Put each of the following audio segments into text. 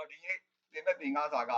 တော့ဒီနေ့တင်မဲ့ပင်ကားစာက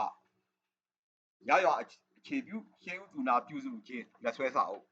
ရရအခြေပြုရှေးဥသူနာပြုစုခြင်းလက်ဆွဲစာအုပ်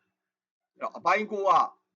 အဲ့တော့အပိုင်းကိုက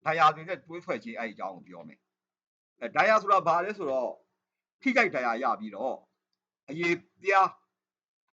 ဒိုင်ယာတွေနဲ့တွဲထွက်ခြင်းအဲ့ဒီအကြောင်းကိုပြောမယ်အဲဒိုင်ယာဆိုတာဘာလဲဆိုတော့ထိကြိုက်ဒိုင်ယာရပြီးတော့အရေးပြား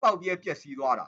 ပေါက်ပြဲပျက်စီးသွားတာ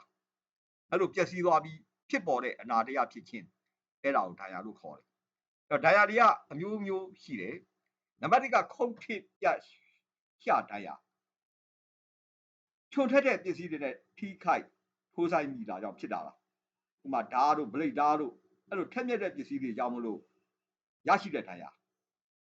အဲ့လိုပျက်စီးသွားပြီးဖြစ်ပေါ်တဲ့အနာတရားဖြစ်ခြင်းအဲ့ဒါကိုဒိုင်ယာလို့ခေါ်တယ်အဲ့တော့ဒိုင်ယာတွေကအမျိုးမျိုးရှိတယ်နံပါတ်1ကခုတ်ဖြစ်ပြရှာဒိုင်ယာ ခြုံထက်တဲ့ပစ္စည်းတွေနဲ့ထိခိုက်ထိုးဆိုင်မိတာကြောင့်ဖြစ်တာလားဥပမာဓာတ်တို့ဗလိတ်ဓာတ်တို့အဲ့လိုထက်မြက်တဲ့ပစ္စည်းတွေကြောင့်မလို့ရရှိတဲ့ဒဏ်ရာ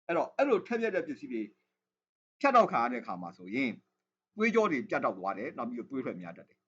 အဲ့တော့အဲ့လိုထက်မြက်တဲ့ပစ္စည်းတွေဖြတ်တော့ခါရတဲ့ခါမှာဆိုရင်သွေးကြောတွေပြတ်တော့သွားတယ်နောက်ပြီးတော့သွေးထွက်များတတ်တယ်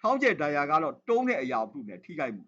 ထောင်းကျက်ဒဏ်ရာကတော့တုံးတဲ့အရာပြုနဲ့ထိခိုက်မှု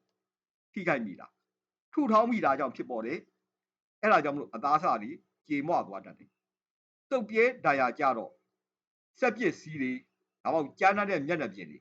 ထိခိုက်မိတာထုထောင်းမိတာကြောင့်ဖြစ်ပေါ်တယ်အဲ့ဒါကြောင့်မလို့အသားအစာတွေကြေမွသွားတတ်တယ်တုတ်ပြဲဒဏ်ရာကြတော့စက်ပစ္စည်းတွေ ဒါမှမဟုတ်ကြားနာတဲ့မျက်နှာပြင်တွေ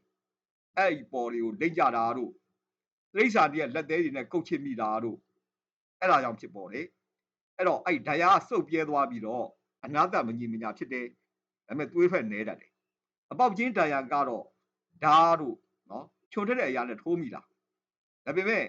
အဲ့ဒီပေါ်တွေကိုလိမ့်ကြတာတို့တိရစ္ဆာန်တွေရဲ့လက်သေးတွေနဲ့ကုတ်ချစ်မိတာတို့အဲ့ဒါကြောင့်ဖြစ်ပေါ်တယ်အဲ့တော့အဲ့ဒရာစုပ်ပြဲသွားပြီးတော့အနာတမညီမညာဖြစ်တယ်ဒါပေမဲ့သွေးထွက်နေတတ်တယ်အပေါက်ချင်းဒရာကတော့ဓာတ်တို့နော်ခြုံထက်တဲ့အရာနဲ့ထိုးမိတာဒါပေမဲ့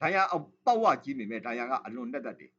ဒရာအပေါက်ဝကြီးနေမဲ့ဒရာကအလွန်နဲ့တတ်တယ်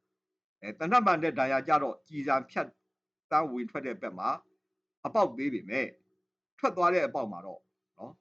အဲတဏ္ဍမန်တဲ့ဒရာကြတော့ကြည်စံဖြတ်တန်းဝင်ထွက်တဲ့ဘက်မှာအပေါက်သေးပေမဲ့ ထွက်သွားတဲ့အပေါက်မှာတော့နော်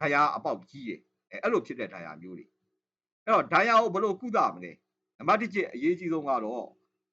ဒရာအပေါက်ကြီးတယ်အဲအဲ့လိုဖြစ်တဲ့ဒရာမျိုးတွေအဲ့တော့ဒရာကိုဘယ်လိုကုသမလဲနံပါတ်1ချက်အရေးကြီးဆုံးကတော့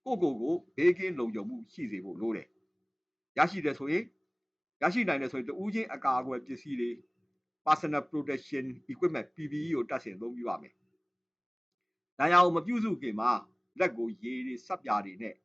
ကိုကိုကိုဘေးကင်းလုံခြုံမှုရှိစေဖို့လိုတယ်ရရှိတယ်ဆိုရင်ရရှိနိုင်တယ်ဆိုရင်တူးချင်းအကာအကွယ်ပစ္စည်းတွေ personal protection equipment PPE ကိုတပ်ဆင်သုံးပြပါမယ်ဒရာကိုမပြုစုခင်မှာလက်ကိုရေတွေစပ်ပြာတွေနဲ့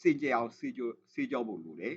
စင်ကြအောင်စေးကြောစေးကြောဖို့လိုတယ်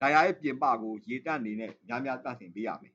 ဒရာရဲ့ပြင်ပကိုရေတက်နေနဲ့များများတတ်ဆင်ပေးရမယ်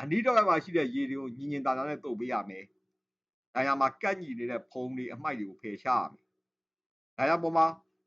အနီးတော့မှာရှိတဲ့ရေတွေကိုညင်ညင်သာသာနဲ့တုပ်ပေးရမယ်။ဒါရမှာကန့်ညီနေတဲ့ဖုံတွေအမိုက်တွေကိုဖယ်ရှားရမယ်။ဒါရပေါ်မှာ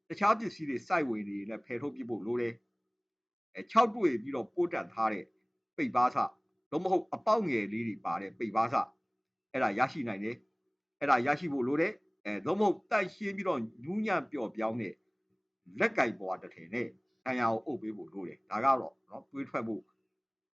တခြားပစ္စည်းတွေစိုက်ဝင်တွေနဲ့ဖယ်ထုတ်ပြဖို့လိုတယ်။အဲ6တွေ့ပြီးတော့ပိုးတက်ထားတဲ့ပိတ်ပါးစတော့မဟုတ်အပေါက်ငယ်လေးတွေပါတဲ့ပိတ်ပါးစအဲ့ဒါရရှိနိုင်တယ်။အဲ့ဒါရရှိဖို့လိုတယ်။အဲတော့မဟုတ်တိုက်ရှင်းပြီးတော့ညူးညံ့ပျော့ပြောင်းတဲ့လက်ကင်ပေါ်တစ်ထည်နဲ့ တန်ရာကိုအုပ်ပေးဖို့လိုတယ်။ဒါကတော့နော်တွေးထွက်ဖို့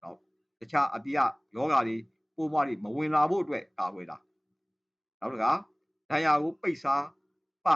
နော်တခြားအပြည့်ယောဂါတွေပိုးမွားတွေမဝင်လာဖို့အတွက်ကာကွယ်တာနောက်တစ်ခါဒဏ်ရာကိုပိတ်စားပ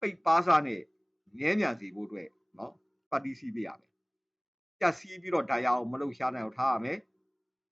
ပိတ်ပါးစားနဲ့မြဲမြံစေဖို့အတွက်နော်ပတ်တီးစီးပေးရမယ်ကြက်စီးပြီးတော့ဒဏ်ရာကိုမလုံရှားနိုင်အောင်ထားရမယ်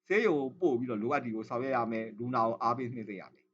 ဆေးရုံပို့ပြီးတော့လိုအပ်ဒီကိုဆောင်ရွက်ရမယ်လူနာကိုအားပေးနှိမ့်သိရမယ်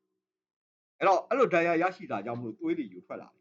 အဲ့တော့အဲ့လိုဒဏ်ရာရရှိတာကြောင့်မလို့သွေးတွေယူထွက်လာတယ်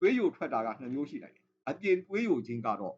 သွေးယူထွက်တာကနှစ်မျိုးရှိနိုင်တယ် အပြင်သွေးယူခြင်းကတော့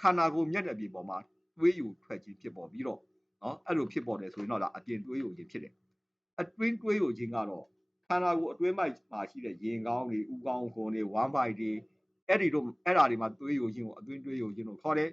ခန္ဓာကိုယ်မျက်နှာပြင်ပေါ်မှာသွေးယူထွက်ခြင်းဖြစ်ပေါ်ပြီးတော့နော်အဲ့လိုဖြစ်ပေါ်တယ်ဆိုရင်တော့ဒါအပြင်သွေးယူခြင်းဖြစ်တယ်အတွင်းသွေးယူခြင်းကတော့ခန္ဓာကိုယ်အတွင်းမှာမှာရှိတဲ့ရင်ကောင်းတွေဥကောင်းခွန်တွေဝမ်းပိုက်တွေအဲ့ဒီတို့အဲ့ဓာတွေမှာသွေးယူခြင်းကိုအတွင်းသွေးယူခြင်းလို့ခေါ်တယ်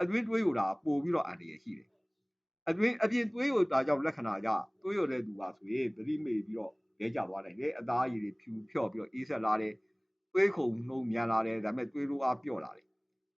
အတွင်းသွေးယူတာပို့ပြီးတော့အန္တရာယ်ရှိတယ်အတွင်းအပြင်သွေးယူတာကြောင့်လက္ခဏာကသွေးယူတဲ့သူပါဆိုရင်သတိမေ့ပြီးတော့ရဲကြသွားနိုင်တယ်အသားရည်တွေဖြူဖြော့ပြီးတော့အေးဆက်လာတယ် သွေးခုန်နှုံမြန်လာတယ်ဒါပေမဲ့သွေးလိုအားပြော့လာတယ်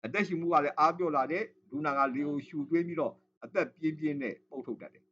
အသက်ရှင်မှုကလည်းအားပြော့လာတယ်လူနာကလေကိုရှူသွင်းပြီးတော့အသက်ပြင်းပြင်းနဲ့ပုတ်ထုတ်တတ်တယ်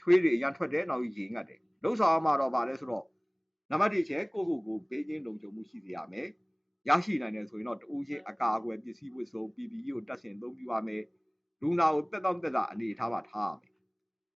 ချွေးတွေအရန်ထွက်တယ်နောက်ရင်ငတ်တယ်လှုပ်ဆောင်မှတော့ဗာလဲဆိုတော့နံပါတ်1ချက်ကိုကိုကိုဘေးချင်းလုံခြုံမှုရှိစေရမယ်ရရှိနိုင်တယ်ဆိုရင်တော့တူးချင်းအကာအကွယ်ပစ္စည်းဝတ်စုံ PPE ကိုတက်ဆင်သုံးပြပါမယ်လူနာကိုတက်တော့တက်တာအနေထားပါထားရမယ်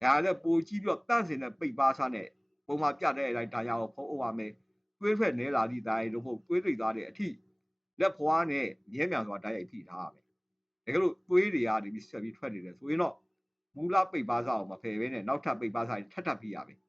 ဒါလည်းပိုကြီးပြီးတော့တန့်စင်တဲ့ပိတ်ပါးစားနဲ့ပုံမှန်ပြတဲ့အတိုင်းဒါရကိုဖုံးအုပ်ပါမယ် သွေးထွက်နဲလာသည့်တိုင်းတို့မဟုတ်သွေးတွေသားတဲ့အထိလက်ဖွားနဲ့မြဲမြံစွာတိုက်ရိုက်ဖိထားရမယ်ဒါကလို့သွေးတွေကနေပြီးဆက်ပြီးထွက်နေတယ်ဆိုရင်တော့မူလပိတ်ပါးစားအောင်မဖယ်ဘဲနဲ့နောက်ထပ်ပိတ်ပါးစားထပ်ထပ်ဖိရမယ်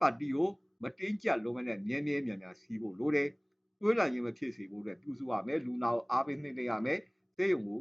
ပတ်တီကိုမတင်းကျပ်လုံးမနဲ့မြဲမြဲမြန်မြန်စီးဖို့လိုတယ်တွေးလာရင်မဖြစ်စေဖို့အတွက်ပြုစုရမယ်လူနာကိုအားပေးနှိမ့်သိရမယ်သေယုံကို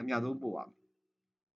အများဆုံးပို့ရမယ်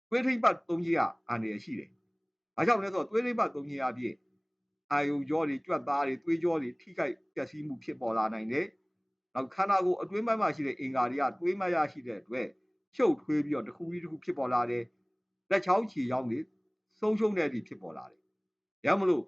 တွေးထိပ်ပတ်သုံးကြီးကအန္တရာယ်ရှိတယ်ဘာကြောင့်လဲဆိုတော့တွေးထိပ်ပတ်သုံးကြီးအဖြစ် အာယုံကြောတွေကြွက်သားတွေတွေးကြောတွေထိခိုက်ပျက်စီးမှုဖြစ်ပေါ်လာနိုင်တယ်နောက်ခန္ဓာကိုယ်အတွင်းပိုင်းမှာရှိတဲ့အင်္ဂါတွေကတွေးမရရှိတဲ့အတွက်ရှုပ်ထွေးပြီးတော့တစ်ခုပြီးတစ်ခုဖြစ်ပေါ်လာတယ်လက်ချောင်းချီရောင်းတွေဆုံးရှုံးတဲ့အထိဖြစ်ပေါ်လာတယ်။ဒါမှမလို့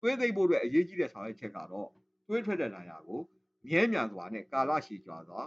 သွေးသိမ့်ဖို့အတွက်အရေးကြီးတဲ့ဆောင်ရွက်ချက်ကတော့သွေးထွက်တဲ့နာယာကိုမြဲမြံစွာနဲ့ကာလရှည်ကြာစွာ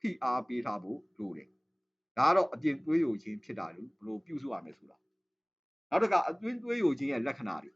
ဖိအားပေးထားဖို့လိုတယ်။ဒါကတော့အပြင်သွေးယိုခြင်းဖြစ်တာလို့ဘယ်လိုပြုစုရမလဲဆိုတာ။နောက်တစ်ခါအတွင်းသွေးယိုခြင်းရဲ့လက္ခဏာတွေ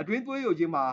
အတွင်းသွေးယိုခြင်းမှာ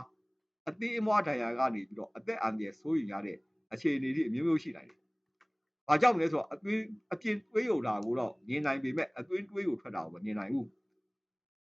အသေးအမွှားဒဏ်ရာကနေပြီးတော့အသက်အန္တရာယ်ဆိုးရင်ရတဲ့အခြေအနေတွေအမျိုးမျိုးရှိနိုင်တယ်။ဘာကြောင့်လဲဆိုတော့အသွေးအပြင်သွေးယုံတာကိုတော့မြင်နိုင်ပေမဲ့အသွေးသွေးကိုထွက်တာကိုမမြင်နိုင်ဘူး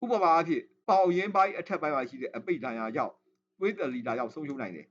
ဥပမာအဖြစ်ပေါင်ရင်းပိုင်းအထက်ပိုင်းမှာရှိတဲ့အပိတ်ဒဏ်ရာကြောင့်သွေးတလီတာကြောင့်ဆုံးရှုံးနိုင်တယ်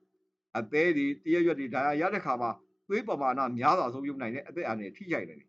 အသေးတွေတရရွက်တွေဒဏ်ရာရတဲ့ခါမှာသွေးပမာဏများစွာဆုံးရှုံးနိုင်တဲ့အသက်အန္တရာယ်ထိခိုက်တယ်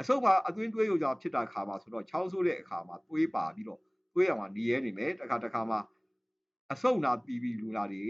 အဆုတ်မှာအသွင်းသွေးယုံကြောင့်ဖြစ်တာခါမှာဆိုတော့ချောင်းဆိုးတဲ့အခါမှာသွေးပါပြီးတော့သွေးရောင်ကနေရဲနေမယ်တခါတခါမှာ အဆုတ်နာပြီးပြီးလူနာတွေ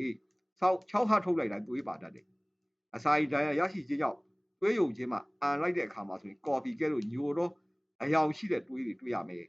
ဆောက်ချောင်းဟထုတ်လိုက်တိုင်းသွေးပါတတ်တယ်အစာရီဒဏ်ရာရရှိခြင်းကြောင့်သွေးယုံခြင်းမှာအန်လိုက်တဲ့အခါမှာဆိုရင်ကော်ပီကဲလို့ညိုတော့အယောင်ရှိတဲ့သွေးတွေတွေ့ရမယ်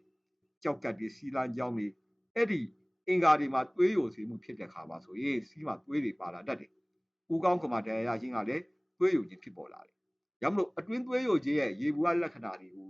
ကြောက်ကတ်တွေစီလန်းကြောင်းတွေအဲ့ဒီအင်္ဂါတွေမှာသွေးယိုစေမှုဖြစ်တဲ့ခါမှာဆိုရင်စီးမှာသွေးတွေပါလာတတ်တယ်။ဦးကောင်းကမာဒဏ်ရာရခြင်းကလည်းသွေးယိုခြင်းဖြစ်ပေါ်လာတယ်။ရောမလို့အတွင်းသွေးယိုခြင်းရဲ့ရေဘူးအလက္ခဏာတွေကို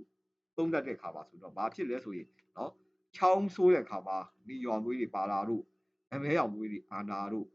သုံးတတ်တဲ့ခါမှာဆိုတော့ဘာဖြစ်လဲဆိုရင်နော်ချောင်းဆိုးတဲ့ခါမှာမိယောင်သွေးတွေပါလာတို့ အမဲရောင်သွေးတွေအာနာတို့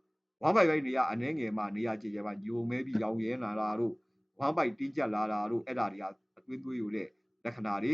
ဝမ်းပိုက်ပိုင်းနေရအနှဲငယ်မှနေရကြည်ကြမှာညိုမဲပြီးရောင်ရဲလာတာတို့ဝမ်းပိုက်တင်းကျပ်လာတာတို့အဲ့ဒါတွေကအတွင်းသွေးယိုတဲ့လက္ခဏာတွေ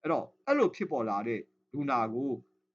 အဲ့တော့အဲ့လိုဖြစ်ပေါ်လာတဲ့လူနာကို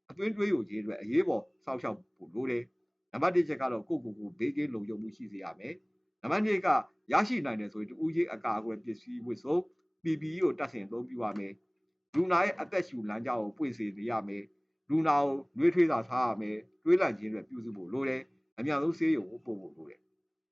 အတွင်းတွေးယိုခြင်းအတွက်အရေးပေါ်စောင့်ရှောက်ဖို့လိုတယ်။နံပါတ်1ချက်ကတော့ကိုယ့်ကိုယ်ကိုဘေးကင်းလုံခြုံမှုရှိစေရမယ်။နံပါတ်2ကရရှိနိုင်တယ်ဆိုရင်တူကြီးအကာအကွယ်ပစ္စည်းဝတ်စုံ PPE ကိုတက်ဆင်အသုံးပြုရမယ်။လူနာရဲ့အသက်ရှူလမ်းကြောင်းကိုပွင့်စေနေရမယ်။ လူနာကိုနှွေးထွေးသာထားရမယ်။တွေးလန့်ခြင်းတွေပြုစုဖို့လိုတယ်။အများဆုံးဆေးရုံကိုပို့ဖို့လိုတယ်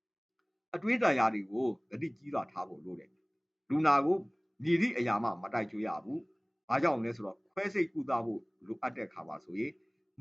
။အတွေးတန်ရာတွေကိုတတိကြီးစွာထားဖို့လိုတယ်။လူနာကိုမြည်သည့်အရာမှမတိုက်ကြွရဘူး။ဘာကြောင့်လဲဆိုတော့ခွဲစိတ်ကုသဖို့လိုအပ်တဲ့ခါမှာဆိုရင်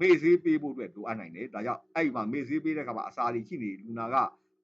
မေ့ဈေးပေးဖို့အတွက်လိုအပ်နိုင်တယ်ဒါကြောင့်အဲ့ဒီမှာမေ့ဈေးပေးတဲ့ခါမှာအစာတွေရှိနေလူနာက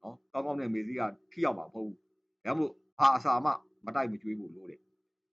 နော်ကောင်းကောင်းနဲ့မေ့ဈေးကထိရောက်မှာမဟုတ်ဘူးဒါမှမဟုတ်ဘာအစာမှမတိုက်မကျွေးဖို့လိုတယ်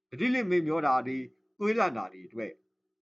တတိလိမေ့မျောတာတွေသွေးလန့်တာတွေအတွက်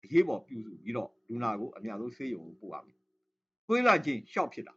အရေးပေါ်ပြုစုပြီးတော့လူနာကိုအများဆုံးဆေးရုံကိုပို့ရမယ်သွေးလန့်ခြင်းရှော့ဖြစ်တာ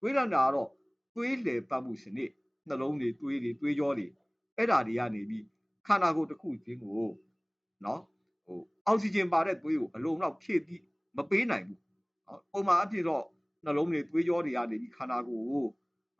သွေးလန့်တာကတော့သွေးလေပတ်မှုစနစ်နှလုံးတွေသွေးတွေသွေးကြောတွေအဲ့ဓာတွေကနေပြီးခန္ဓာကိုယ်တစ်ခုချင်းကိုနော်ဟိုအောက်ဆီဂျင်ပါတဲ့သွေးကိုအလုံးလောက်ဖြည့်ပြီးမပေးနိုင်ဘူးနော်ပုံမှန်အဖြစ်တော့နှလုံးတွေသွေးကြောတွေကနေပြီးခန္ဓာကိုယ်ကို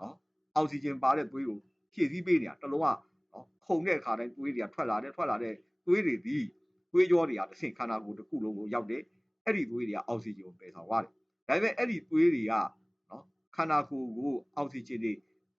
နော်အောက်ဆီဂျင်ပါတဲ့သွေးကိုဖြည့်ဆည်းပေးနေတာတစ်လုံးကနော်ခုန်တဲ့အခါတိုင်းသွေးတွေကထွက်လာတယ်ထွက်လာတဲ့သွေးတွေဒီ သွေးကြောတွေကတစ်ဆင့်ခန္ဓာကိုယ်တစ်ခုလုံးကိုရောက်တယ်အဲ့ဒီသွေးတွေကအောက်ဆီဂျင်ကိုပယ်ဆောင်သွားတယ်ဒါပေမဲ့အဲ့ဒီသွေးတွေကနော်ခန္ဓာကိုယ်ကိုအောက်ဆီဂျင်တွေ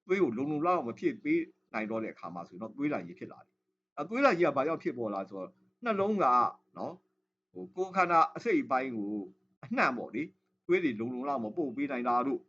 သွေးကိုလုံလုံလောက်မဖြစ်ပေးနိုင်တော့တဲ့အခါမှာဆိုတော့သွေးလာကြီးဖြစ်လာတယ်အသွေးလာကြီးကဘာကြောင့်ဖြစ်ပေါ်လာဆိုတော့နှလုံးကနော်ဟိုကိုယ်ခန္ဓာအစိတ်အပိုင်းကိုအနှံ့ပေါ့လေသွေးတွေလုံလုံလောက်မပို့ပေးနိုင်တာတို့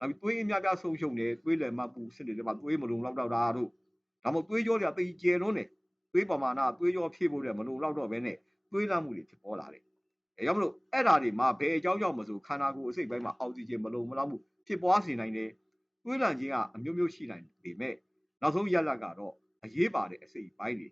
နောက်ပြီးသွေးအများများဆုံးရှုံတယ်သွေးလည်းမပူစစ်တွေမှာသွေးမလုံလောက်တော့တာတို့ဒါမှမဟုတ်သွေးကြောတွေကတိတ်ကျယ်လုံးတယ် သွေးပမာဏသွေးကြောဖြည့်ဖို့တဲ့မလုံလောက်တော့ဘဲနဲ့သွေးလန့်မှုတွေဖြစ်ပေါ်လာတယ်အဲကြောင့်မလို့အဲ့ဓာတွေမှာဘယ်အကြောင်းကြောင့်မဆိုခန္ဓာကိုယ်အစိတ်ပိုင်းမှာအောက်ဆီဂျင်မလုံမလောက်မှုဖြစ်ပွားစေနိုင်တယ်သွေးလန့်ခြင်းကအမျိုးမျိုးရှိနိုင်ပေမဲ့နောက်ဆုံးရလဒ်ကတော့အရေးပါတဲ့အစိတ်ပိုင်းတွေ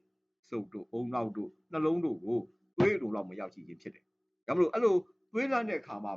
စုပ်တို့အုံနောက်တို့နှလုံးတို့ကိုသွေးလိုလောက်မရောက်ရှိခြင်းဖြစ်တယ်။ဒါမလို့အဲ့လိုသွေးလန့်တဲ့အခါမှာ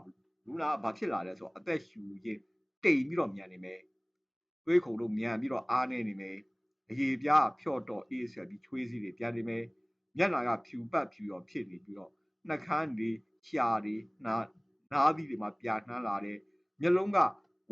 လူနာကဘာဖြစ်လာလဲဆိုတော့အသက်ရှူခြင်းတိမ်ပြီးတော့မြန်နေမယ်။သွေးခုန်လို့မြန်ပြီးတော့အားနေနေမယ်။ အရေပြားဖြော့တော့အေးဆက်ပြီးချွေးစီးတွေပြန်နေမယ်။မျက်နှာကဖြူပတ်ဖြူရောဖြစ်နေပြီးတော့နှာခမ်းတွေရှားတွေနားနားသီးတွေမှာပြာနှမ်းလာတယ်။မျက်လုံးက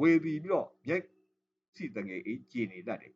ဝေပြီးပြီးတော့မျက်စိတငယ်အေးကျင်နေတတ်တယ်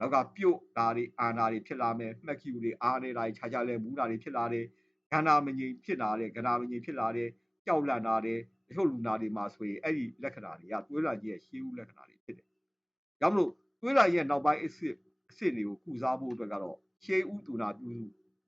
နောက်ကပြုတ်တာတွေအာနာတွေဖြစ်လာမယ်မှက်ကျူတွေအားနေတာတွေခြားခြားလဲမူးတာတွေဖြစ်လာတယ်ကန္နာမငြိမ်ဖြစ်လာတယ်ကန္နာမငြိမ်ဖြစ်လာတယ်ကြောက်လန့်တာတယ်တချို့လူနာတွေမှာဆိုရင်အဲ့ဒီလက္ခဏာတွေကသွေးလာကြီးရဲ့ရှေးဦးလက္ခဏာတွေဖြစ်တယ်။ဒါမလို့သွေးလာကြီးရဲ့နောက်ပိုင်းအစ်စ် အစ်စ်တွေကိုကုစားဖို့အတွက်ကတော့ရှေးဦးတူနာပြု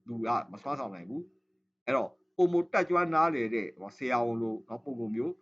လူကမဆွမ်းဆောင်နိုင်ဘူး။အဲ့တော့ပုံမတက်ကြွနားလေတဲ့ဆရာဝန်လိုနော်ပုံပုံမျိုး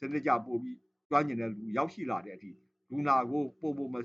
စနစ်ကြပို့ပြီးကျွမ်းကျင်တဲ့လူရောက်ရှိလာတဲ့အထိလူနာကိုပုံပုံမ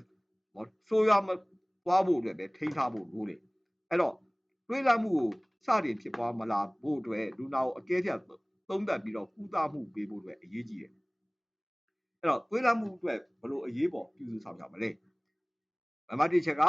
ဆိုးရွားမသွားဖို့အတွက်ပဲထိန်းထားဖို့လိုတယ်အဲ့တော့တွေးလန့်မှုကိုစတင်ဖြစ်ပွားမလာဖို့အတွက်လူနာကိုအကဲဖြတ်သုံးသပ်ပြီးတော့ကုသမှုပေးဖို့အတွက်အရေးကြီးတယ်အဲ့တော့တွေးလန့်မှုအတွက်ဘလို့အရေးပေါ်ပြုစုဆောင်ရမလဲ မမတိချက်က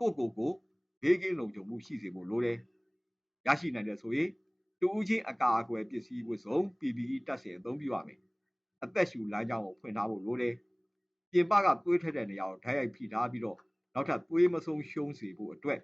ကိုကိုကိုဘေးကင်းလုံခြုံမှုရှိစေဖို့လိုတယ်ရရှိနိုင်တယ်ဆိုရင်တူဦးချင်းအကာအကွယ်ပစ္စည်းဝတ်စုံ PPE တပ်ဆင်အသုံးပြုရမယ်အသက်ရှူလမ်းကြောင်းကိုဖွင့်ထားဖို့လိုတယ်ပြင်ပကသွေးထွက်တဲ့နေရာကိုဓာတ်ရိုက်ဖိထားပြီးတော့နောက်ထပ်သွေးမဆုံးရှုံးစေဖို့အတွက်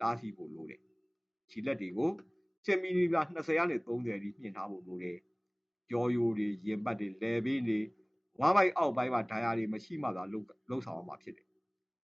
တားဆီးဖို့လိုတယ်။ခြေလက်တွေကို10မီလီမီတာ20ကနေ30အထိမြင့်ထားဖို့လိုတယ်။ကြောရိုးတွေရင်ပတ်တွေလဲဘေးတွေဝမ်းပိုက်အောက်ပိုင်းမှာဒဏ်ရာတွေမရှိမှသာလှုပ်လှုပ်ဆောင်အောင်မှာဖြစ်တယ်။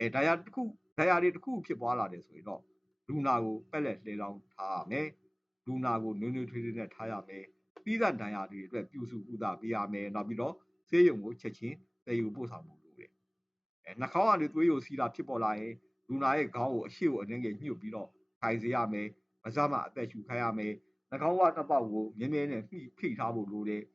အဲဒဏ်ရာတစ်ခုဒဏ်ရာတွေတစ်ခုဖြစ်ပွားလာတယ်ဆိုရင်တော့လူနာကိုပက်လက်လှေလောင်းထားရမယ်။လူနာကိုနွေးနွေးထွေးထွေးနဲ့ထားရမယ်။ပြီးသဒဏ်ရာတွေအတွက်ပြုစုကုသပေးရမယ်။နောက်ပြီးတော့ဆေးရုံကိုချက်ချင်းတည်ယူပို့ဆောင်ဖို့လိုတယ်။အဲနှာခေါင်းကနေသွေးယိုစီးတာဖြစ်ပေါ်လာရင်လူနာရဲ့ခေါင်းကိုအရှိကိုအနှင်းငယ်ညှို့ပြီးတော့ထိုင်စေရမယ်မစမှအသက်ရှူခိုင်းရမယ်နှာခေါင်းဝတစ်ပေါက်ကိုမြင်းမြင်းနဲ့ဖိဖိထားဖို့လိုတယ်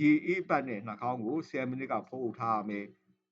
ရေအေးပတ်နဲ့နှာခေါင်းကို10မိနစ်ကဖုံးထားရမယ်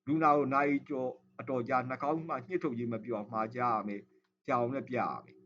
လူနာကိုနိုင်ကြော အတော်ကြာနှာခေါင်းမှညှစ်ထုတ်ရေးမပြောင်းမှာကြရမယ်ကြောင်နဲ့ပြရမယ်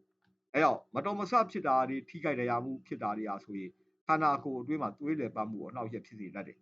အဲ့တော့မတော်မဆဖြစ်တာတွေထိခိုက်တရားမှုဖြစ်တာတွေအားဆိုရင်ခန္ဓာကိုယ်အတွင်းမှာသွေးလည်ပတ်မှုကိုအနှောက်အယှက်ဖြစ်စေတတ်တယ်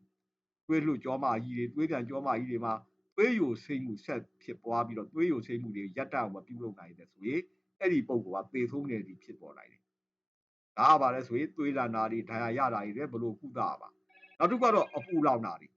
သွေးလွတ်ကြောမကြီးတွေသွေးပြန်ကြောမကြီးတွေမှာသွေးယိုစိမ့်မှုဆက်ဖြစ်ပွားပြီးတော့သွေးယိုစိမ့်မှုတွေရပ်တန့်အောင်မပြုလုပ်နိုင်တဲ့ဆိုရင်အဲ့ဒီပုံကသေဆုံးနေသည်ဖြစ်ပေါ်နိုင်တယ်။ဒါကဘာလဲဆိုရင်သွေးလန်တာတွေဒဏ်ရာရတာတွေလည်းဘလို့ကုသပါ။နောက်တစ်ခုကတော့အပူလောင်တာတွေ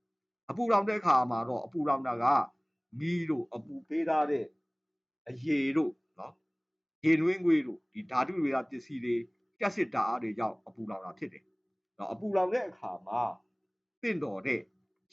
အပူလောင်တဲ့အခါမှာတော့အပူလောင်တာက မီးတို့အပူပေးထားတဲ့အရေတို့နော်ရေနွေးငွေးတို့ဒီဓာတုတွေကပစ္စည်းတွေပြက်စစ်ဓာတ်အားတွေကြောင့်အပူလောင်တာဖြစ်တယ်။နော်အပူလောင်တဲ့အခါမှာတင့်တော်တဲ့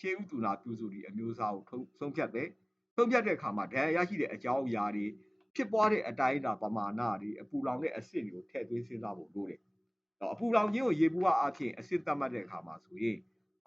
ခြေဥတူနာပြုစုဒီအမျိုးအစားကိုဆုံးဖြတ်တယ်။ဆုံးဖြတ်တဲ့အခါမှာဒဏ်ရာရရှိတဲ့အကြောင်းအရာတွေဖြစ်ပွားတဲ့အတိုင်းအတာပမာဏတွေအပူလောင်တဲ့အဆင့်တွေကိုထည့်သွင်းစဉ်းစားဖို့လိုတယ်။တော့အပူလောင်ခြင်းကိုရေပူဝအဖြစ်အဆင့်သတ်မှတ်တဲ့အခါမှာဆိုရင်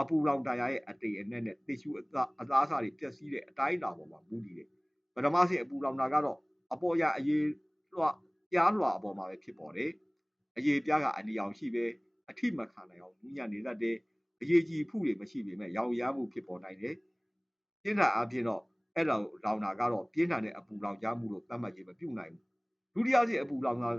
အပူလောင်တရားရဲ့အတိတ်အနက်နဲ့တေရှုအသားအသားအစာတွေပျက်စီးတဲ့အတိုင်းအတာပေါ်မှာမူတည်တယ်။ပထမဆင့်အပူလောင်တာကတော့အပေါ်ရအရေးလွှတ်ပြားလွှာအပေါ်မှာပဲဖြစ်ပေါ်တယ်။အရေးပြားကအနီအောင်ရှိပဲအထိမခံနိုင်အောင်နူးညံ့နေတတ်တယ်။အရေးကြီးဖုတွေမရှိပေမဲ့ရောင်ရမ်းမှုဖြစ်ပေါ်နိုင်တယ်။ပြင်းထန်အပြင်တော့အဲ့လိုလောင်တာကတော့ပြင်းထန်တဲ့အပူလောင်ကြမှုလို့သတ်မှတ်ခြင်းမပြုနိုင်ဘူးဒုတိယဆင့်အပူလောင်တာ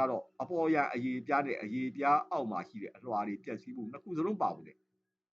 ကတော့အပေါ်ရန်အရေးပြားတဲ့အရေးပြားအောက်မှာရှိတဲ့အလွှာတွေပြက်စီးမှုနှစ်ခုစလုံးပါဝင်တယ်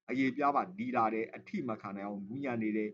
အရေးပြားမှာနီလာတယ်အထိမခံနိုင်အောင်နူးညံ့နေတယ်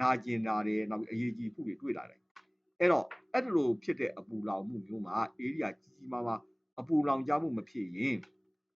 နာကျင်တာတယ်နောက်အရေးကြီးမှုတွေတွေ့လာတယ်အဲ့တော့အဲ့လိုဖြစ်တဲ့အပူလောင်မှုမျိုးမှာအေးရီယာကြီးကြီးမားမားအပူလောင်ကြမှုမဖြစ်ရင်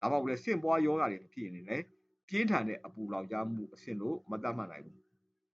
ဒါမှမဟုတ်လေဆင့်ပွားယောဂါတွေမဖြစ်ရင်လည်းပြင်းထန်တဲ့အပူလောင်ကြမှုအဆင့်လို့မသတ်မှတ်နိုင်ဘူး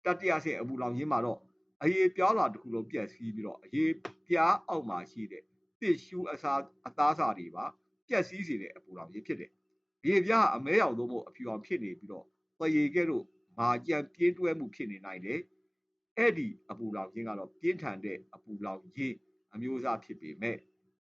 တတိယဆင့်အပူလောင်ခြင်းမှာတော့အရေးပြားလာတစ်ခုလုံးပြက်စီးပြီးတော့အရေးပြားအောက်မှာရှိတဲ့တစ်ရှူးအစားအသားစာတွေပါပြက်စီးစေတဲ့အပူလောင်ရေးဖြစ်တယ်။ ရေပြအမဲရောင်သို့မဟုတ်အဖြူရောင်ဖြစ်နေပြီးတော့ပရေကဲ့သို့မာကြံပြင်းတွဲမှုဖြစ်နေနိုင်တယ်။အဲ့ဒီအပူလောင်ခြင်းကတော့ပြင်းထန်တဲ့အပူလောင်ခြင်းအမျိုးအစားဖြစ်ပေမဲ့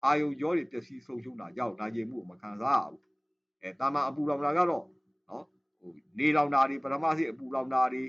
အာယုံကြောတွေပျက်စီးဆုံးရှုံးတာကြောင့်နိုင်ရင်မှုမခံစားရဘူး။အဲတာမအပူလောင်တာကတော့နော်ဟိုနေလောင်တာတွေပထမဆုံးအပူလောင်တာတွေ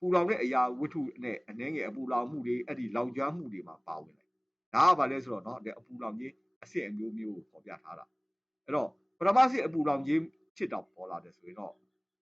ပူလောင်တဲ့အရာဝတ္ထုနဲ့အနှဲငယ်အပူလောင်မှုတွေအဲ့ဒီလောင်ကျွမ်းမှုတွေမှာပါဝင်လိုက်။ဒါကဘာလဲဆိုတော့နော်အပူလောင်ခြင်းအဆင့်အမျိုးမျိုးကိုပေါ်ပြထားတာ။အဲ့တော့ ပထမဆင့်အပူလောင်ခြင်းဖြစ်တော့ပေါ်လာတယ်ဆိုရင်တော့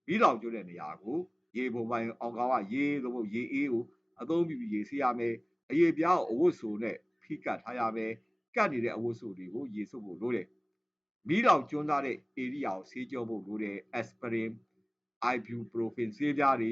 မီးလောင်ကျွတဲ့နေရာကိုရေပုံပိုင်းအောင်ကားကရေသို့မဟုတ်ရေအေးကိုအသုံးပြုပြီးရေဆေးရမယ်။အရေပြားကိုအဝတ်ဆိုနဲ့ဖိကတ်ထားရမယ်။ကတ်နေတဲ့အဝတ်ဆိုတွေကိုရေစုပ်ဖို့လိုတယ်။မီးလောင်ကျွန်းသားတဲ့ဧရိယာကိုဆေးကြောဖို့လိုတယ်။ aspirin, ibuprofen ဆေးပြားတွေ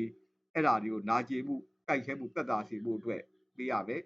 အဲ့ဒါတွေကိုနာကျင်မှုကြိုက်ခဲမှုတက်တာစေဖို့အတွက်ပေးရမယ်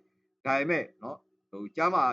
ဒါပေမဲ့เนาะဟိုကျမ်းမာ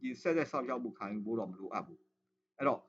ဒီဆက်ဆက်ဆောက်ရှောက်မှုခံယူဖို့တော့မလိုအပ်ဘူးအဲ့တော့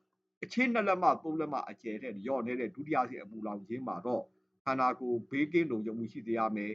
အချင်းနှစ်လက်မှသုံးလက်မှအကျယ်တဲ့ရော့နေတဲ့ဒုတိယဆင့်အပူလောင်ခြင်းမှာတော့ခန္ဓာကိုယ်ဘေးကင်းလုံခြုံမှုရှိစေရမယ်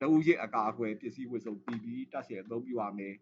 တဦးချင်းအကာအကွယ်ပစ္စည်းဝတ်စုံပြီးပြီးတတ်ဆင်အသုံးပြုရမယ်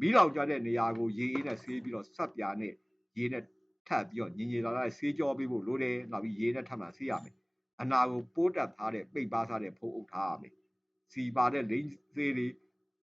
မီးလောင်ကြတဲ့နေရာကိုရေအေးနဲ့ဆေးပြီးတော့ဆက်ပြာနဲ့ရေနဲ့ထပ်ပြီးတော့ညင်ညင်လာလာဆေးကြောပေးဖို့လိုတယ်နောက်ပြီးရေနဲ့ထပ်မှဆေးရမယ်အနာကိုပိုးတက်ထားတဲ့ပိတ်ပါထားတဲ့ဖုံးအုပ်ထားရမယ်စီပါတဲ့လိန်သေးတွေ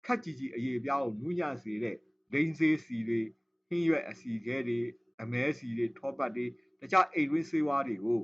ခက်ကြည်ကြည်အရေးပြားကိုနူးညံ့စေတဲ့လိန်သေးစီတွေဟင်းရွက်အစီခဲတွေ အမဲစီတွေထောပတ်တွေတခြားအိမ်တွင်းဆေးဝါးတွေကို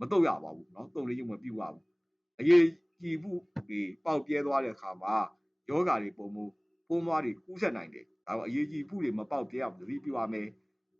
မတုတ်ရပါဘူးเนาะတုတ်လေးရုံမပြုတ်ပါဘူးအရေးကြည်မှုတွေပေါက်ပြဲသွားတဲ့အခါမှာယောဂါတွေပုံမှုပိုးမွားတွေကူးဆက်နိုင်တယ်ဒါပေမဲ့အရေးကြီးမှုတွေမပေါက်ပြဲအောင်သတိပြုရမယ်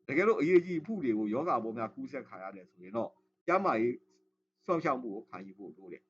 တကယ်လို့အရေးကြီးမှုတွေကိုယောဂါပေါ်များကူးဆက်ခံရတယ်ဆိုရင်တော့ကျန်းမာရေးစောင့်ရှောက်မှုကိုခံယူဖို့လိုတယ်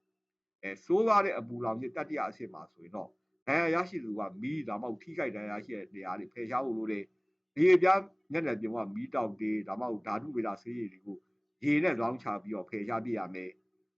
အဲစိုးကားတဲ့အပူလောင်ကြီးတတိယအဆင့်မှာဆိုရင်တော့ဒဏ်ရာရရှိသူကမီးဒါမှမဟုတ်ထိခိုက်ဒဏ်ရာရှိတဲ့နေရာတွေဖယ်ရှားဖို့လိုတယ် ဒီပြားညက်နယ်ပြင်ကမီးတောက်တွေဒါမှမဟုတ်ဓာတုဗေဒဆေးရည်တွေကိုရေနဲ့လောင်းချပြီးတော့ဖယ်ရှားပြရမယ်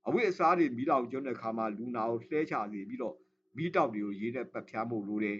အဝိအစားတွေမီးတောက်ကျွန်းတဲ့ခါမှာလူနာကိုလှဲချစေပြီးတော့မီးတောက်တွေကိုရေနဲ့ပတ်ဖြားဖို့လိုတယ်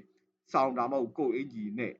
ဆောင်းဒါမှမဟုတ်ကိုယ်အင်ဂျီနဲ့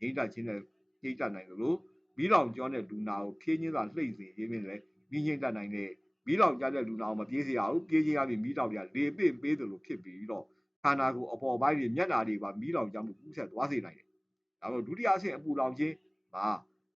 ငိမ့်တက်ခြင်းနဲ့ငိမ့်တက်နိုင်လို့မီးလောင်ကျွမ်းတဲ့လူနာကိုဖြင်းချင်းသာလှိမ့်စေရင်းနဲ့လည်းမီးငိမ့်တက်နိုင်တယ်မီးလောင်ကြတဲ့လူနာကိုမပြေးစေရဘူးပြေးချင်းရပြီးမီးတောက်ပြလေပင့်ပေးတယ်လို့ဖြစ်ပြီးတော့ခန္ဓာကိုယ်အပေါ်ပိုင်းတွေမျက်နာတွေပါမီးလောင်ကြမှုကူးဆက်သွားစေနိုင်တယ်။ ဒါပေမဲ့ဒုတိယအဆင့်အပူလောင်ခြင်းမှာ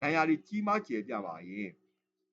ဒဏ်ရာတွေကြီးမားကျယ်ပြပါရင်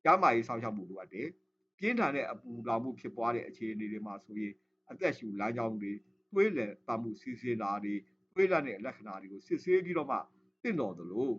ကျန်းမာရေးဆောင်ရှောက်မှုလိုအပ်တယ်။ပြင်းထန်တဲ့အပူလောင်မှုဖြစ်ပွားတဲ့အခြေအနေတွေမှာဆိုရင်အသက်ရှူလမ်းကြောင်းတွေတွေးလည်ပတ်မှုစီစဉ်တာတွေတွေးလန့်တဲ့လက္ခဏာတွေကိုစစ်ဆေးပြီးတော့မှတင့်တော်သလို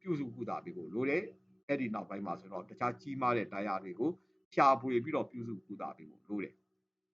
ပြုစုကုသပေးဖို့လိုတယ်။အဲ့ဒီနောက်ပိုင်းမှာဆိုတော့တခြားကြီးမားတဲ့တရားတွေကိုရှာဖွေပြီးတော့ပြုစုကုသပေးဖို့လိုတယ်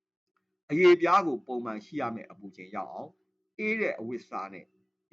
။အရေးပြားကိုပုံမှန်ရှိရမယ့်အပူချိန်ရောက်အောင်အေးတဲ့အဝတ်စားနဲ့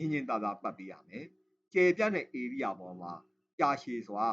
ညညင်ညင်သာသာပတ်ပေးရမယ်။ကျေပြန့်တဲ့ area ပေါ်မှာကြာရှည်စွာ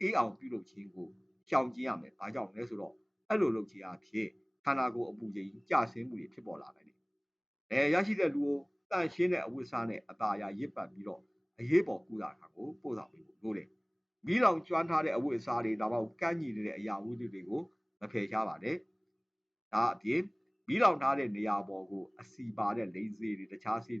အေးအောင်ပြုလုပ်ခြင်းကိုရှောင်ကျဉ်ရမယ်။ဘာကြောင့်လဲဆိုတော့အဲ့လိုလုပ်ခြင်းအဖြစ်ခန္ဓာကိုယ်အပူချိန်ကျဆင်းမှုတွေဖြစ်ပေါ်လာနိုင်တယ်။အဲရရှိတဲ့လူကိုတန့်ရှင်းတဲ့အဝတ်စားနဲ့အသာအရာရစ်ပတ်ပြီးတော့အရေးပေါ်ကုသတာကိုပို့ဆောင်ပေးဖို့လိုတယ်။မိလောင်ကျွမ်းထားတဲ့အဝတ်အစားတွေဒါမှမဟုတ်ကန့်ညီနေတဲ့အရာဝတ္ထုတွေကိုမဖယ်ရှားပါနဲ့။ဒါအပြင်မိလောင်ထားတဲ့နေရာပေါ်ကိုအစီပါတဲ့လိမ့်စေးတွေတခြားစေး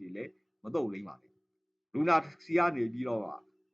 တွေလည်း မတုပ်လိမ့်ပါနဲ့။လူနာစီကနေပြီးတော့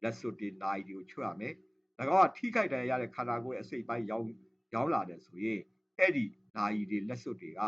လက်စွပ်တွေနိုင်တွေကိုချွတ်ရမယ်။၎င်းကထိခိုက်တယ်ရတဲ့ခန္ဓာကိုယ်ရဲ့အစိတ်ပိုင်းရောင်းရောင်းလာတယ်ဆိုရင်အဲ့ဒီနိုင်တွေလက်စွပ်တွေက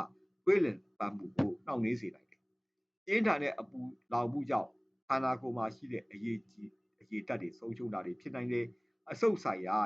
ကွေးလင်ပန်းမှုကိုနှောင့်နှေးစေနိုင်တယ်။အင်းထန်တဲ့အပူလောင်မှုကြောင့်ခန္ဓာကိုယ်မှာရှိတဲ့အရေးကြီးအရေးတက်တွေဆုံးရှုံးတာတွေဖြစ်နိုင်တယ်။အဆုတ်ဆိုင်ရာ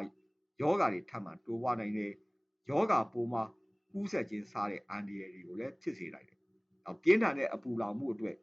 ယောဂါတွေထပ်မံတိုးပွားနိုင်တယ်။ယောဂါပိုးမှာကူးဆက်ခြင်းစားတဲ့အန်ဒီရယ်တွေကိုလည်းဖြစ်စေနိုင်တယ်။နောက်ပြင်းထန်တဲ့အပူလောင်မှုအတွက်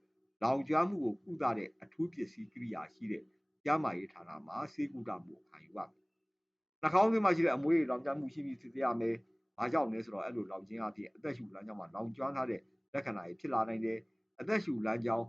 လောင်ကျွမ်းမှုကိုကုသတဲ့အထူးပစ္စည်းကိရိယာရှိတဲ့ကျမ်းမာရေးဌာနမှာစေကုသမှုခံယူရမယ်။နှာခေါင်းသွင်းမှာရှိတဲ့အမွေးတွေလောင်ကျွမ်းမှုရှိပြီးစစ်ဆေးရမယ်။ဘာကြောင့်လဲဆိုတော့အဲ့လိုလောင်ခြင်းအပြင်အသက်ရှူလမ်းကြောင်းမှာလောင်ကျွမ်းထားတဲ့လက္ခဏာတွေဖြစ်လာနိုင်တယ်။အသက်ရှူလမ်းကြောင်း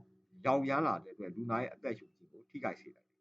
ရောင်ရမ်းလာတဲ့အတွက်လူနာရဲ့အသက်ရှူခြင်းကိုထိခိုက်စေနိုင်တယ်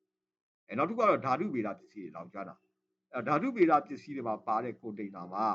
။အဲနောက်တစ်ခုကတော့ဓာတုဗေဒပစ္စည်းတွေလောင်ကျွမ်းတာ။အဲဓာတုဗေဒပစ္စည်းတွေမှာပါတဲ့ကွန်တိန်နာမှာ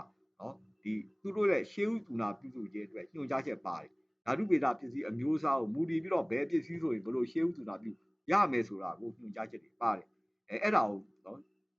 နော်ဒီသူတို့ရဲ့ရှေးဥတူနာပြုစုခြင်းအတွက်ညွှန်ကြားချက်ပါတယ် ဓာတုဗေဒပစ္စည်းအမျိုးအစားကိုမူတည်ပြီးတော့ဘယ်ပစ္စည်းဆိုရင်ဘယ်လိုရှေးဥတူနာပြုရမယ်ဆိုတာကိုညွှန်ကြားချက်တွေပါတယ်အဲအဲ့ဒါကိုနော်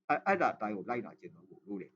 အဲ့အဲ့ဒါအတိုင်းကိုလိုက်နာကျင့်သုံးဖို့လိုတယ်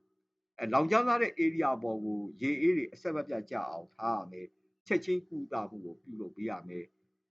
အဲလောင်ကျွမ်းသားတဲ့ area ပေါ်ကိုရေအေးတွေအဆက်မပြတ်ကြအောင်ထားရမယ်ချက်ချင်းကုသမှုကိုပြုလုပ်ပေးရမယ်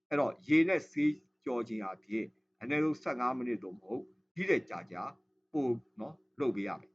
အဲ့တော့ရေနဲ့ဆေးကြောခြင်းအပြင်အနည်းဆုံး15မိနစ်တော့မဟုတ်ဒီတဲ့ကြာကြာပို့နော်လုပ်ပေးရမယ်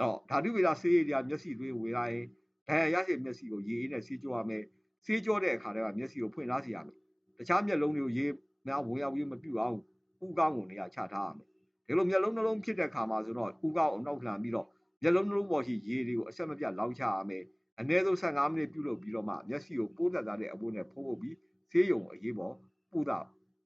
တော့ဓာတုဗေဒဆေးရည်တွေကမျက်စိသွေးဝေလာရင်ဒဏ်ရာရရှိမျက်စိကိုရေအေးနဲ့ဆေးကြောရမယ် ဆေးကြောတဲ့အခါတည်းကမျက်စိကိုဖွင့်ထားစီရမယ်တခြားမျက်လုံးတွေကိုရေများဝင်ရောက်ပြီးမပြုတ်အောင်ဥကောင်းကိုနေရာချထားရမယ်ဒီလိုမျက်လုံးနှလုံးဖြစ်တဲ့ခါမှာဆိုတော့ဥကောင်းအောင်နောက်လှန်ပြီးတော့မျက်လုံးနှလုံးပေါ်ရှိရေတွေကိုအဆက်မပြတ်လောင်းချရမယ်အနည်းဆုံး15မိနစ်ပြုလုပ်ပြီးတော့မှမျက်စိကိုပိုးသက်သားတဲ့အပိုးနဲ့ဖုံးဖို့ပြီးဆေးရုံအရေးပေါ်ပူတာ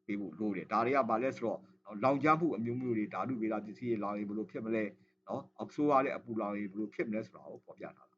ပေးဖို့လိုတယ်ဒါတွေကဘာလဲဆိုတော့လောင်ကျွမ်းမှုအမျိုးမျိုးတွေဓာတုဗေဒပစ္စည်းတွေလောင်ရင်ဘယ်လိုဖြစ်မလဲနော်အဆိုးရတဲ့အပူလောင်ရင်ဘယ်လိုဖြစ်မလဲဆိုတာကိုဖော်ပြထားတာ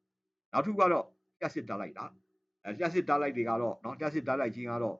နောက်တစ်ခုကတော့လျှက်စစ်ဓာတ်လိုက်တာ အဲလျှက်စစ်ဓာတ်လိုက်တွေကတော့နော်လျှက်စစ်ဓာတ်လိုက်ခြင်းကတော့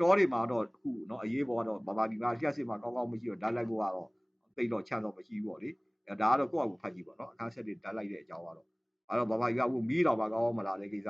တောတွေမှာတော့အခုနော်အရေးပေါ်ကတော့ဘာဘာဒီမှာလျှက်စစ်မှာကောင်းကောင်းမရှိတော့ဓာတ်လိုက်ဖို့ကတော့သိတော့ချမ်းတော့မရှိဘူးပေါ့လေအဲဒါကတော့ကိုယ့်အကူဖတ်ကြည့်ပေါ့နော်အခန်းဆက်တွေဓာတ်လိုက်တဲ့အကြောင်းကတော့အဲ့တော့ဘာဘာဒီကအခုမီးတော့မကောင်းမလားတဲ့ကိစ္စ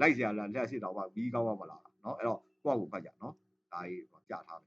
လိုက်စရာလားလျှက်စစ်တော့မှမီးကောင်းမလားနော်အဲ့တော့ကိုယ့်အကူဖတ်ကြနော်ဒါကြီးပြထားမ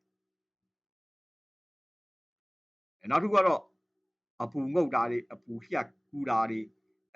ယ်နောက်တစ်ခုကတော့အပူငုတ်တာတွေအပူလျှက်ကူတာတွေ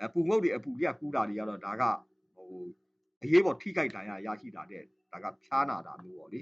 အပူငုတ်တွေအပူလျက်ကူတာတွေကတော့ဒါကဟို အရေးပေါ်ထိခိုက်ဒဏ်ရာရရှိတာတဲ့ဒါကဖြားနာတာမျိုးပေါ့လေ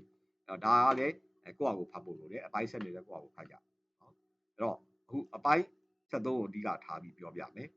အဲဒါကလည်းကိုယ့်အကိုဖတ်ဖို့လိုတယ်အပိုင်းဆက်နေတဲ့ကိုယ့်အကိုဖတ်ကြနော်အဲ့တော့အခုအပိုင်း73ကိုအဓိကထားပြီးပြောပြမယ်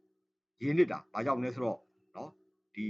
ရင်းနစ်တာဘာကြောင့်လဲဆိုတော့နော်ဒီ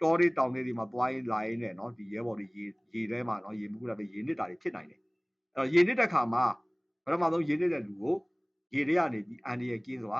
တောတွေတောင်တွေဒီမှာပွားရင်လာရင်နဲ့နော်ဒီရဲဘော်တွေရေရေထဲမှာနော်ရေမှုကလည်းရေနစ်တာတွေဖြစ်နိုင်တယ်အဲ့တော့ရေနစ်တဲ့ခါမှာပထမဆုံးရေနစ်တဲ့လူကိုရေထဲကနေပြီးအန်ဒီရဲ့ကင်းစွာ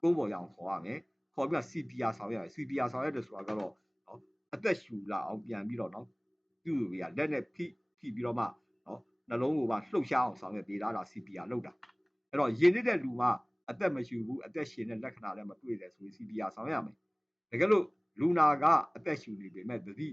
ကုန်းပေါ်ရအောင်ခေါ်ရမယ် ခေါ်ပြီးတော့ CPR ဆောင်ရမယ် CPR ဆောင်ရတယ်ဆိုတာကတော့နော်အသက်ရှူလာအောင်ပြန်ပြီးတော့နော်ပြုလို့ရလက်နဲ့ဖိဖိပြီးတော့မှနော်နှလုံးကိုပါလှုပ်ရှားအောင်ဆောင်ရပေးတာဒါ CPR လုပ်တာအဲ့တော့ရေနစ်တဲ့လူမှာအသက်မရှူဘူးအသက်ရှင်တဲ့လက္ခဏာလည်းမတွေ့တယ်ဆိုရင် CPR ဆောင်ရမယ်တကယ်လို့လူနာကအသက်ရှူနေပေမဲ့သတိ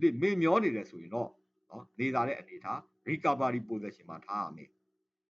လမင်းမျောနေတယ်ဆိုရင်တော့နော်နေသာတဲ့အနေထား recovery position မှာထားရမယ်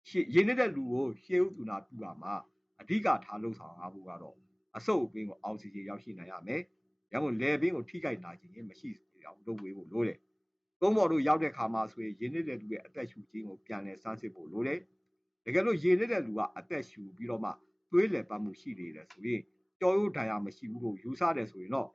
ရှေ့ရင်းနေတဲ့လူကိုရှေးဥသူနာပြုတာမှာအဓိကထားလှုပ်ဆောင်ရဖို့ကတော့ အဆုပ်အပင်းကိုအောက်ဆီဂျင်ရောက်ရှိနိုင်ရမယ်။ရမို့လေပင်းကိုထိခိုက်နာခြင်းရင်မရှိအောင်လုပ်ဝေးဖို့လိုတယ်။ကုန်းပေါ်တို့ရောက်တဲ့ခါမှာဆိုရင်ရင်းနေတဲ့လူရဲ့အသက်ရှူခြင်းကိုပြန်လည်စမ်းစစ်ဖို့လိုတယ်။တကယ်လို့ရင်းနေတဲ့လူကအသက်ရှူပြီးတော့မှသွေးလည်ပတ်မှုရှိနေတယ်ဆိုရင်ကြောရိုးဒဏ်ရာမရှိဘူးလို့ယူဆတယ်ဆိုရင်တော့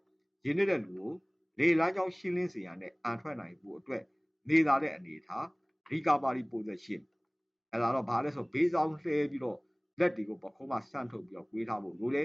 ရင်းနေတဲ့လူကိုလေလမ်းကြောင်းရှင်းလင်းစေရန်နဲ့အန်ထွက်နိုင်ဖို့အတွက်နေသာတဲ့အနေထား recovery position အဲ့ဒါတော့ဘာလဲဆိုဘေးဆောင်လှဲပြီးတော့လက်တွေကိုပခုံးမှဆန့်ထုတ်ပြီးတော့ကွေးထားဖို့လိုလေ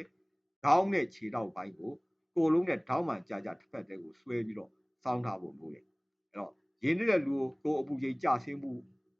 ခေါင်းနဲ့ခြေထောက်ပိုင်းကိုကိုလုံးနဲ့ထောင်းမှန်ကြာကြာတစ်ဖက်တည်းကိုဆွဲပြီးတော့စောင်းထားဖို့လိုလေအဲ့တော့ရင်းနေတဲ့လူကိုကိုအပူချိန်ကြဆင်းမှု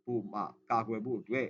ဖို့မှကာကွယ်ဖို့အတွက်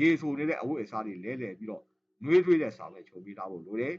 ရေဆိုနေတဲ့အဝတ်အစားတွေလဲလှယ်ပြီးတော့နှွေးထွေးတဲ့ဆောင်နဲ့ချုပ်ပေးထားဖို့လိုတယ်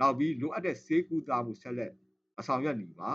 နောက်ပြီးလိုအပ်တဲ့ဆေးကုသမှုဆက်လက်အဆောင်ရွက်နေမှာ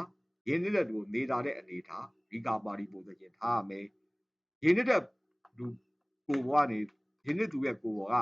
ရင်းနေတဲ့လူကိုနေတာတဲ့အနေထား recovery position ထားရမယ်ရင်းနေတဲ့လူကိုဘွားနေရင်းနှစ်သူရဲ့ကိုဘော်က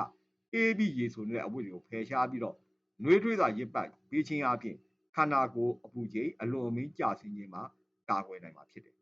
အေးပြီးရေဆိုနေတဲ့အဝတ်တွေကိုဖယ်ရှားပြီးတော့ နှွေးထွေးစွာရစ်ပတ်ပေးခြင်းအပြင်ခန္ဓာကိုယ်အပူချိန်အလွန်အမင်းကျဆင်းခြင်းမှာကာကွယ်နိုင်မှာဖြစ်တယ်